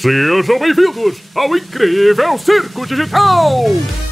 Sejam bem-vindos ao incrível Circo Digital!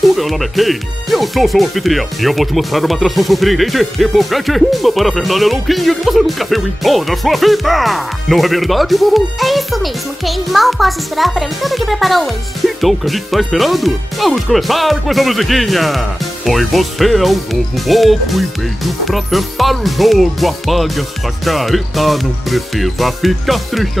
O meu nome é Kane e eu sou seu anfitrião. E eu vou te mostrar uma atração surpreendente, empolgante, uma parafernália louquinha que você nunca viu em toda a sua vida! Não é verdade, vovô? É isso mesmo, Kane. Mal posso esperar para ver tudo que preparou hoje. Então o que a gente tá esperando? Vamos começar com essa musiquinha! Oi, você é o novo bobo e veio pra testar o jogo. Apague essa careta, não precisa ficar triste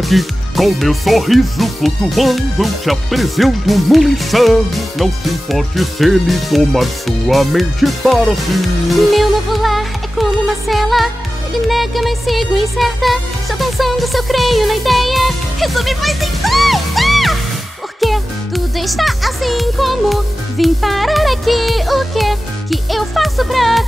aqui. Com meu sorriso flutuando, te apresento um mundo insano. Não se importe se ele tomar sua mente para si. Meu novo lar é como uma cela. Ele nega, mas sigo incerta. Estou pensando se eu creio na ideia. Resume mais em dois! Porque tudo está assim como vim parar aqui. O que que eu faço pra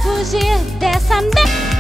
fugir dessa merda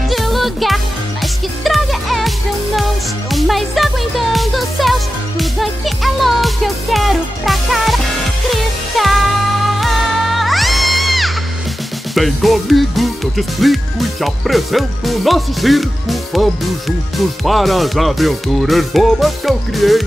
Vem comigo, eu te explico e te apresento o nosso circo. Vamos juntos para as aventuras bobas que eu criei.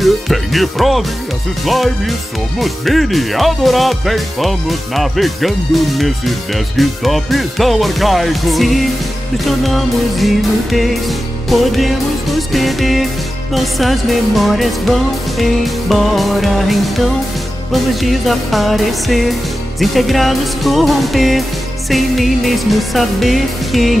Vem e prove as slimes, somos mini adoráveis. Vamos navegando nesses desktops tão arcaicos. Se nos tornamos inúteis, podemos nos perder. Nossas memórias vão embora, então vamos desaparecer, desintegrar-nos, corromper, sem nem mesmo saber quem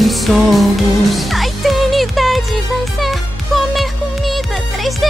somos. A eternidade vai ser comer comida 3D.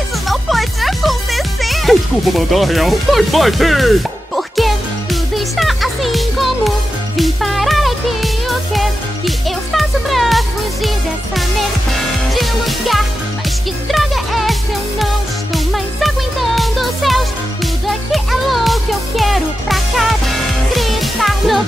Isso não pode acontecer. Desculpa mandar real, mas vai sim! Porque tudo está assim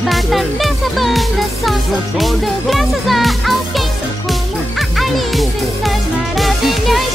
Bata nessa banda só sofrendo Graças a alguém como a Alice nas Maravilhas.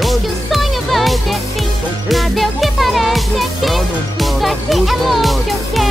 Como que o sonho vai ter fim? Nada é o que parece é aqui Tudo aqui é louco, eu quero